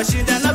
But you don't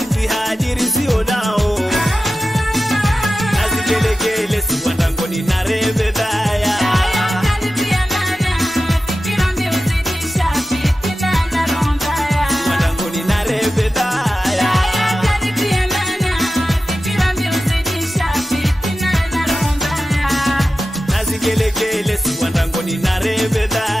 la revedad.